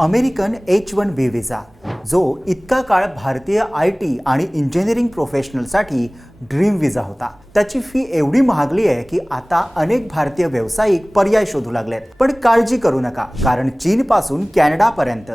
American H one B visa जो इतका काळ भारतीय आय टी आणि इंजिनिअरिंग प्रोफेशनलसाठी ड्रीम विजा होता. त्याची फी एवढी महागली आहे की आता अनेक भारतीय व्यावसायिक पर्याय शोधू लागलेत. पण काळजी करू नका कारण चीनपासून कॅनडापर्यंत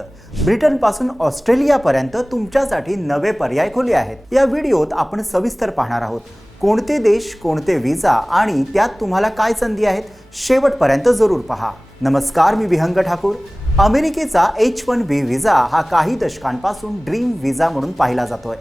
ब्रिटनपासून ऑस्ट्रेलियापर्यंत तुमच्यासाठी नवे पर्याय खुले आहेत. या व्हिडिओत आपण सविस्तर पाहणार आहोत कोणते देश कोणते विजा आणि त्यात तुम्हाला काय संधी आहेत शेवटपर्यंत जरूर पहा. नमस्कार मी विहंग ठाकूर. अमेरिकेचा एच वन बी व्हिजा हा काही दशकांपासून ड्रीम व्हिजा म्हणून पाहिला जातोय.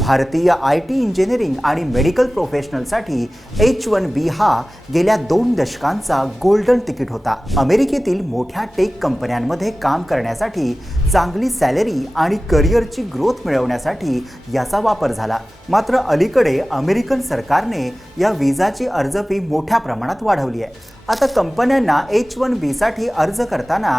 भारतीय आय टी इंजिनिअरिंग आणि मेडिकल प्रोफेशनलसाठी एच वन बी हा गेल्या दोन दशकांचा गोल्डन तिकीट होता. अमेरिकेतील मोठ्या टेक कंपन्यांमध्ये काम करण्यासाठी चांगली सॅलरी आणि करिअरची ग्रोथ मिळवण्यासाठी याचा वापर झाला. मात्र अलीकडे अमेरिकन सरकारने या विजाची अर्ज फी मोठ्या प्रमाणात वाढवली आहे. आता कंपन्यांना एच वन बीसाठी अर्ज करताना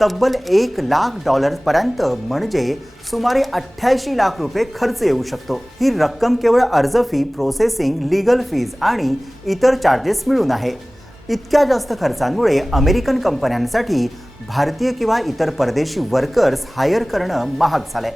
तब्बल एक लाख डॉलर्सपर्यंत म्हणजे सुमारे अठ्ठ्याऐंशी लाख रुपये खर्च येऊ शकतो. ही रक्कम केवळ अर्ज फी प्रोसेसिंग लिगल फीज आणि इतर चार्जेस मिळून आहे. इतक्या जास्त खर्चांमुळे अमेरिकन कंपन्यांसाठी भारतीय किंवा इतर परदेशी वर्कर्स हायर करणं महाग झालंय.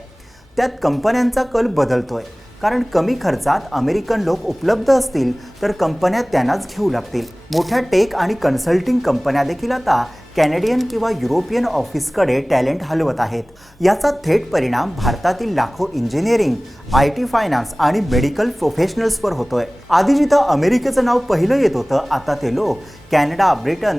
त्यात कंपन्यांचा कल बदलतोय. कारण कमी खर्चात अमेरिकन लोक उपलब्ध असतील तर कंपन्या त्यांनाच घेऊ लागतील. मोठ्या टेक आणि कन्सल्टिंग कंपन्या देखील आता कॅनेडियन किंवा युरोपियन ऑफिसकडे टॅलेंट हलवत आहेत. याचा थेट परिणाम भारतातील लाखो इंजिनिअरिंग आय टी फायनान्स आणि मेडिकल प्रोफेशनल्सवर होतोय. आधी जिथं अमेरिकेचं नाव पहिलं येत होतं आता ते लोक कॅनडा ब्रिटन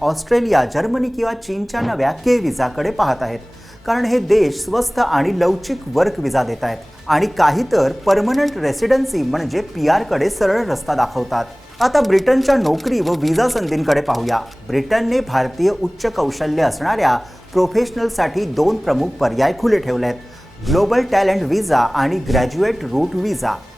ऑस्ट्रेलिया जर्मनी किंवा चीनच्या नव्या के विजाकडे पाहत आहेत. कारण हे देश स्वस्त आणि लवचिक वर्क विजा देत आहेत. आणि काही तर परमनंट रेसिडेन्सी म्हणजे पी आरकडे सरळ रस्ता दाखवतात. आता ब्रिटनच्या नोकरी व विजा संधींकडे पाहूया. ब्रिटनने भारतीय उच्च कौशल्य असणाऱ्या प्रोफेशनलसाठी दोन प्रमुख पर्याय खुले ठेवले आहेत ग्लोबल टॅलेंट विजा आणि graduate route visa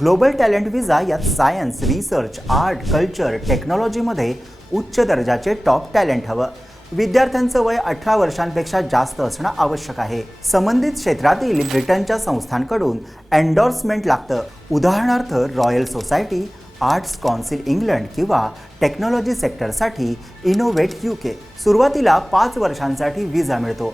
global talent visa यात सायन्स रिसर्च आर्ट कल्चर टेक्नॉलॉजीमध्ये उच्च दर्जाचे टॉप टॅलेंट हवं. विद्यार्थ्यांचं वय अठरा वर्षांपेक्षा जास्त असणं आवश्यक आहे. संबंधित क्षेत्रातील ब्रिटनच्या संस्थांकडून एन्डॉर्समेंट लागतं. उदाहरणार्थ royal society arts council England किंवा टेक्नॉलॉजी सेक्टरसाठी इनोव्हेट यू के सुरुवातीला पाच वर्षांसाठी विजा मिळतो.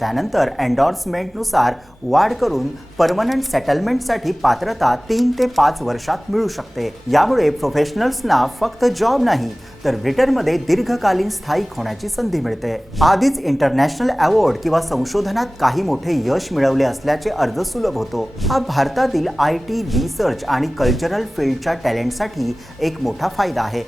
त्यानंतर एन्डॉर्समेंटनुसार वाढ करून परमनंट सेटलमेंटसाठी पात्रता तीन ते पाच वर्षात मिळू शकते. यामुळे प्रोफेशनल्सना फक्त जॉब नाही तर ब्रिटनमध्ये दीर्घकालीन स्थायिक होण्याची संधी मिळते. आधीच इंटरनॅशनल अवॉर्ड किंवा संशोधनात काही मोठे यश मिळवले असल्याचे अर्ज सुलभ होतो. हा भारतातील आय टी रिसर्च आणि कल्चरल फील्डच्या टॅलेंटसाठी एक मोठा फायदा आहे.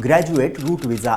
ग्रॅज्युएट रूट विजा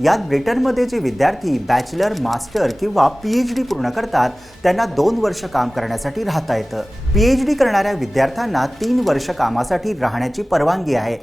यात ब्रिटनमध्ये जे विद्यार्थी बॅचलर मास्टर किंवा पी एच डी पूर्ण करतात त्यांना दोन वर्ष काम करण्यासाठी राहता येतं. पी एच डी करणाऱ्या विद्यार्थ्यांना तीन वर्ष कामासाठी राहण्याची परवानगी आहे.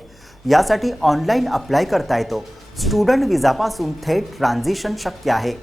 यासाठी ऑनलाईन अप्लाय करता येतो. स्टुडंट विजापासून थेट ट्रान्झिशन शक्य आहे.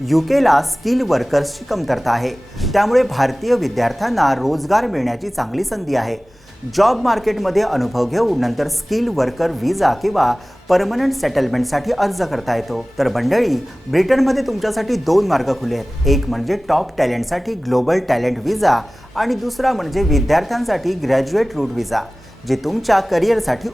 यू केला स्किल वर्कर्सची कमतरता आहे. त्यामुळे भारतीय विद्यार्थ्यांना रोजगार मिळण्याची चांगली संधी आहे. जॉब मार्केटमध्ये अनुभव घेऊन नंतर स्किल वर्कर विजा किंवा परमनंट सेटलमेंटसाठी अर्ज करता येतो. तर मंडळी ब्रिटनमध्ये तुमच्यासाठी दोन मार्ग खुले आहेत. एक म्हणजे टॉप टॅलेंटसाठी ग्लोबल टॅलेंट विजा आणि दुसरा म्हणजे विद्यार्थ्यांसाठी ग्रॅज्युएट रूट विजा जे तुमच्या करिअरसाठी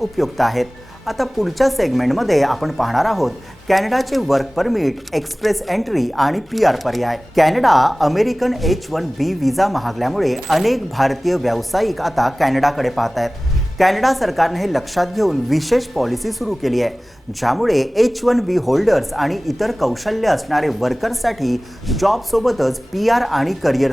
उपयुक्त आहेत. आता पुढच्या सेगमेंटमध्ये आपण पाहणार आहोत कॅनडाचे वर्क परमिट एक्सप्रेस एंट्री आणि पी आर पर्याय. Canada American H one B visa महागल्यामुळे अनेक भारतीय व्यावसायिक आता कॅनडाकडे पाहत आहेत कॅनडा सरकारने हे लक्षात घेऊन विशेष पॉलिसी सुरू केली आहे ज्यामुळे एच वन बी होल्डर्स आणि इतर कौशल्य असणारे वर्कर्ससाठी जॉबसोबतच पी आर आणि करिअर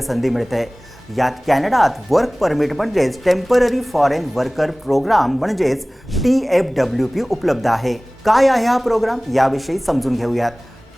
संधी मिळते. यात कॅनडात वर्क परमिट म्हणजेच टेंपररी फॉरेन वर्कर प्रोग्राम म्हणजेच टी एफ डब्ल्यू पी उपलब्ध आहे. काय आहे हा प्रोग्राम याविषयी समजून घेऊयात.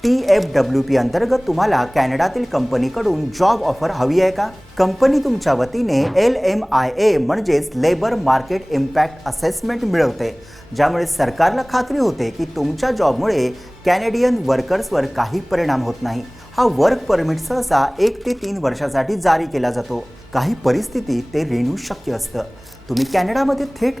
टी एफ डब्ल्यू पी अंतर्गत तुम्हाला कॅनडातील कंपनीकडून जॉब ऑफर हवी आहे का? कंपनी तुमच्या वतीने एल एम आय ए म्हणजेच लेबर मार्केट इम्पॅक्ट असेसमेंट मिळवते. ज्यामुळे सरकारला खात्री होते की तुमच्या जॉबमुळे कॅनेडियन वर्कर्सवर काही परिणाम होत नाही. हा वर्क परमिट सहसा एक ते तीन वर्षासाठी जारी केला जातो. काही परिस्थितीत ते रेन्यू शक्य असतं. तुम्ही कॅनडामध्ये थेट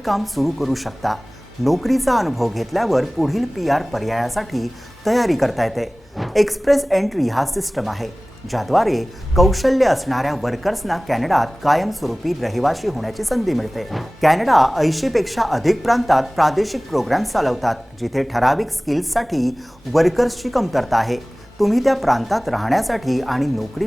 काम सुरू करू शकता. नोकरीचा अनुभव घेतल्यावर पुढील पी आर पर्यायासाठी तयारी करता येते. एक्सप्रेस एंट्री हा सिस्टम आहे ज्याद्वारे कौशल्य असणाऱ्या वर्कर्सना कॅनडात कायमस्वरूपी रहिवाशी होण्याची संधी मिळते. कॅनडा ऐंशीपेक्षा अधिक प्रांतात प्रादेशिक प्रोग्राम चालवतात जिथे ठराविक स्किल्ससाठी वर्कर्सची कमतरता आहे. तुम्ही त्या प्रांतात राहण्यासाठी आणि नोकरी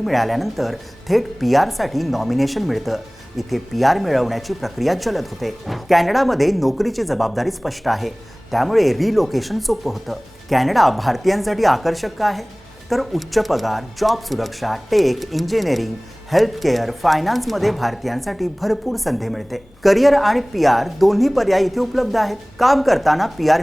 मिळाल्यानंतर थेट पी आरसाठी नॉमिनेशन मिळतं. इथे पी आर मिळवण्याची प्रक्रिया जलद होते. कॅनडामध्ये नोकरीची जबाबदारी स्पष्ट आहे. त्यामुळे रिलोकेशन सोपं होतं. कॅनडा भारतीयांसाठी आकर्षक का आहे? तर उच्च पगार जॉब सुरक्षा टेक इंजिनिअरिंग हेल्थकेअर फायनान्समध्ये भारतीयांसाठी भरपूर संधी मिळते. करिअर आणि पी आर दोन्ही पर्याय इथे उपलब्ध आहेत. काम करताना पी आर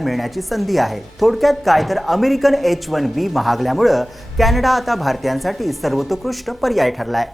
मिळण्याची संधी आहे. थोडक्यात काय तर अमेरिकन एच वन बी महागल्यामुळं कॅनडा आता भारतीयांसाठी सर्वोत्कृष्ट पर्याय ठरलाय.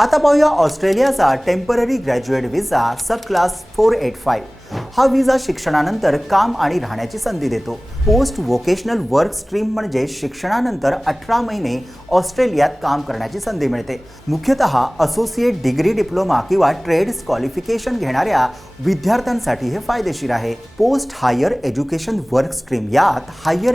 आता पाहूया ऑस्ट्रेलियाचा temporary graduate visa subclass four eight five. हा विजा शिक्षणानंतर काम आणि राहण्याची संधी देतो. पोस्ट वोकेशनल वर्क स्ट्रीम म्हणजे शिक्षणानंतर अठरा महिने ऑस्ट्रेलियात काम करण्याची संधी मिळते. मुख्यतः असोसिएट डिग्री डिप्लोमा किंवा ट्रेड्स क्वालिफिकेशन घेणाऱ्या विद्यार्थ्यांसाठी हे फायदेशीर आहे. Post higher education work stream यात higher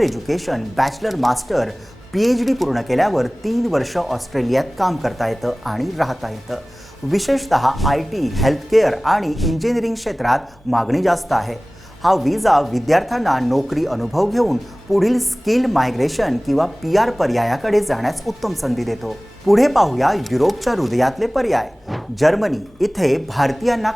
education bachelor master P H D पूर्ण केल्यावर तीन वर्ष ऑस्ट्रेलियात काम करता येतं आणि राहता येतं. विशेषतः आय टी हेल्थकेअर आणि इंजिनिअरिंग क्षेत्रात मागणी जास्त आहे. हा विजा विद्यार्थ्यांना नोकरी अनुभव घेऊन पुढील स्किल मायग्रेशन किंवा पी आर पर्यायाकडे जाण्यास उत्तम संधी देतो. पुढे पाहूया युरोपच्या हृदयातले पर्याय. जर्मनी इथे भारतीयांना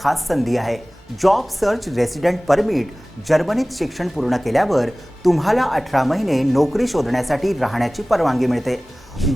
खास संधी आहे. जॉब सर्च रेसिडेंट परमिट जर्मनीत शिक्षण पूर्ण केल्यावर तुम्हाला अठरा महिने नोकरी शोधण्यासाठी राहण्याची परवानगी मिळते.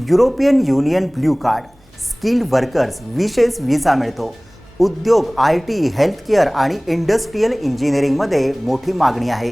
European Union blue card skilled workers विशेष व्हिसा मिळतो. उद्योग आय टी हेल्थकेअर आणि इंडस्ट्रीयल इंजिनिअरिंगमध्ये मोठी मागणी आहे.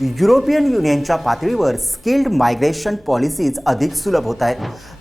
युरोपियन युनियनच्या पातळीवर स्किल्ड मायग्रेशन पॉलिसीज अधिक सुलभ होत आहेत.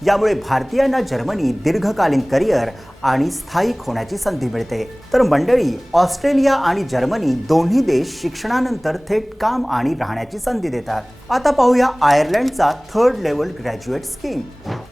यामुळे भारतीयांना जर्मनी दीर्घकालीन करिअर आणि स्थायिक होण्याची संधी मिळते. तर मंडळी ऑस्ट्रेलिया आणि जर्मनी दोन्ही देश शिक्षणानंतर थेट काम आणि राहण्याची संधी देतात. आता पाहूया आयर्लंडचा थर्ड लेवल ग्रॅज्युएट स्कीम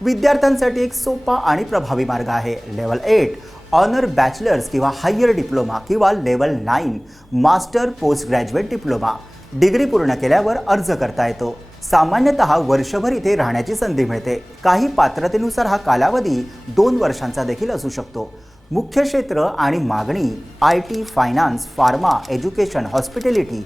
विद्यार्थ्यांसाठी एक सोपा आणि प्रभावी मार्ग आहे. लेवल एट ऑनर बॅचलर्स किंवा हायर डिप्लोमा किंवा level nine master post graduate diploma degree पूर्ण केल्यावर अर्ज करता येतो. सामान्यतः वर्षभर इथे राहण्याची संधी मिळते. काही पात्रतेनुसार हा कालावधी दोन वर्षांचा देखील असू शकतो. मुख्य क्षेत्र आणि मागणी I T finance pharma education hospitality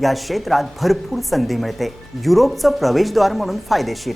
या क्षेत्रात भरपूर संधी मिळते. युरोपचं प्रवेशद्वार म्हणून फायदेशीर.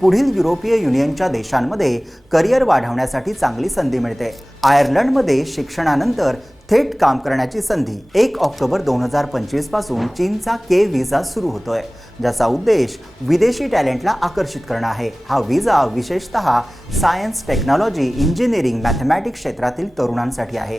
पुढील युरोपीय युनियनच्या देशांमध्ये करिअर वाढवण्यासाठी चांगली संधी मिळते. आयर्लंडमध्ये शिक्षणानंतर थेट काम करण्याची संधी एक ऑक्टोबर दोन हजार पंचवीसपासून चीनचा के व्हिसा सुरू होतोय ज्याचा उद्देश विदेशी टॅलेंटला आकर्षित करणं आहे. हा व्हिसा विशेषतः सायन्स टेक्नॉलॉजी इंजिनिअरिंग मॅथमॅटिक्स क्षेत्रातील तरुणांसाठी आहे.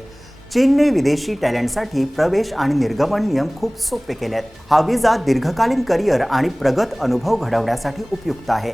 चीनने विदेशी टॅलेंटसाठी प्रवेश आणि निर्गमन नियम खूप सोपे केले आहेत हा विजा दीर्घकालीन करिअर आणि प्रगत अनुभव घडवण्यासाठी उपयुक्त आहे.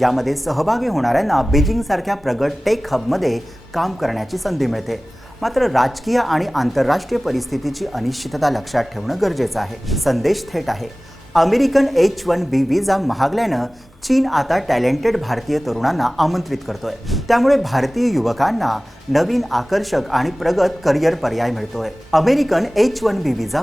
यामध्ये सहभागी होणाऱ्यांना बीजिंगसारख्या प्रगत टेक हबमध्ये काम करण्याची संधी मिळते. मात्र राजकीय आणि आंतरराष्ट्रीय परिस्थितीची अनिश्चितता लक्षात ठेवणं गरजेचं आहे. संदेश थेट आहे. American H one B visa महागल्यानं चीन आता टॅलेंटेड भारतीय तरुणांना आमंत्रित करतोय. त्यामुळे भारतीय युवकांना नवीन आकर्षक आणि प्रगत करिअर पर्याय मिळतोय. American H one B visa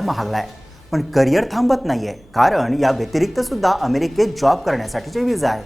महागलाय. पण करिअर थांबत नाहीये कारण या व्यतिरिक्त सुद्धा अमेरिकेत जॉब करण्यासाठीचे विजा आहेत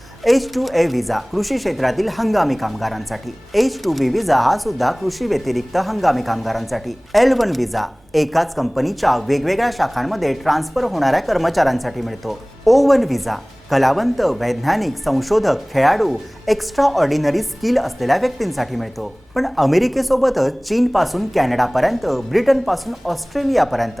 एच टू ए विजा कृषी क्षेत्रातील हंगामी कामगारांसाठी. एच टू बी विजा हा सुद्धा कृषी व्यतिरिक्त हंगामी कामगारांसाठी. एल वन विजा एकाच कंपनीच्या वेगवेगळ्या शाखांमध्ये ट्रान्सफर होणाऱ्या कर्मचाऱ्यांसाठी मिळतो. ओ वन विजा कलावंत वैज्ञानिक संशोधक खेळाडू एक्स्ट्रा ऑर्डिनरी स्किल असलेल्या व्यक्तींसाठी मिळतो. पण अमेरिकेसोबतच चीनपासून कॅनडापर्यंत ब्रिटनपासून ऑस्ट्रेलियापर्यंत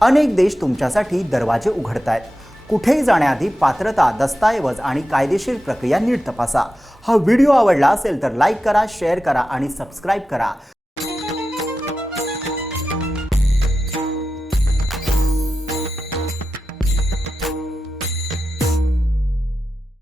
अनेक देश तुमच्यासाठी दरवाजे उघडत आहेत कुठेही जाण्याआधी पात्रता दस्तऐवज आणि कायदेशीर प्रक्रिया नीट तपासा. हा व्हिडिओ आवडला असेल तर लाईक करा शेअर करा आणि सबस्क्राईब करा.